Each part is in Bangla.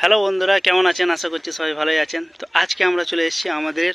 হ্যালো বন্ধুরা, কেমন আছেন? আশা করছি সবাই ভালোই আছেন। তো আজকে আমরা চলে এসেছি আমাদের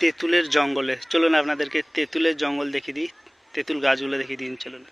তেঁতুলের জঙ্গলে। চলুন আপনাদেরকে তেঁতুলের জঙ্গল দেখিয়ে দিই। তেঁতুল গাছগুলো দেখিয়ে দিন, চলুন।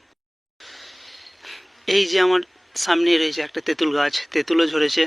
এই যে আমার সামনে রয়েছে একটা তেঁতুল গাছ। তেঁতুলও ঝরেছে।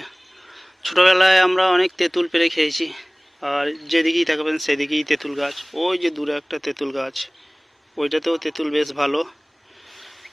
ছোটোবেলায় আমরা অনেক তেঁতুল পেরে খেয়েছি। আর যেদিকেই তাকাবেন, সেদিকেই তেঁতুল গাছ। ওই যে দূরে একটা তেঁতুল গাছ। ওইটাতেও তেঁতুল বেশ ভালো।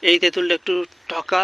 এই তেঁতুলটা একটু টকা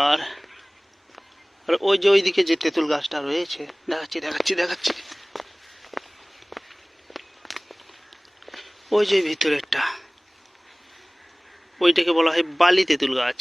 আর আর ওই যে ওইদিকে যে তেঁতুল গাছটা রয়েছে, দেখাচ্ছি দেখাচ্ছি দেখাচ্ছি। ওই যে ভিতরেরটা, ওইটাকে বলা হয় বালি তেঁতুল গাছ।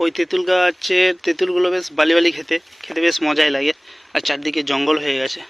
ওই তেঁতুল গাছের তেঁতুলগুলো বেশ বালি বালি খেতে খেতে বেশ মজাই লাগে। আর চারদিকে জঙ্গল হয়ে গেছে,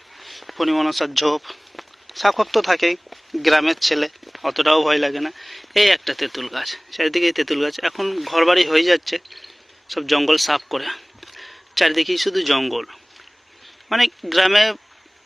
ফণিমনসার ঝোপ। সাখপ তো থাকেই, গ্রামের ছেলে, অতটাও ভয় লাগে না। এই একটা তেঁতুল গাছ, চারিদিকে তেঁতুল গাছ। এখন ঘরবাড়ি হয়ে যাচ্ছে, সব জঙ্গল সাফ করে। চারিদিকেই শুধু জঙ্গল। মানে গ্রামে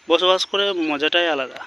বসবাস করে মজাটাই আলাদা।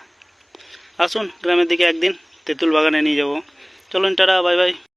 আসুন, গ্রামের দিকে একদিন তেঁতুল বাগানে নিয়ে যাব। চলুন, টাটা, বাই বাই।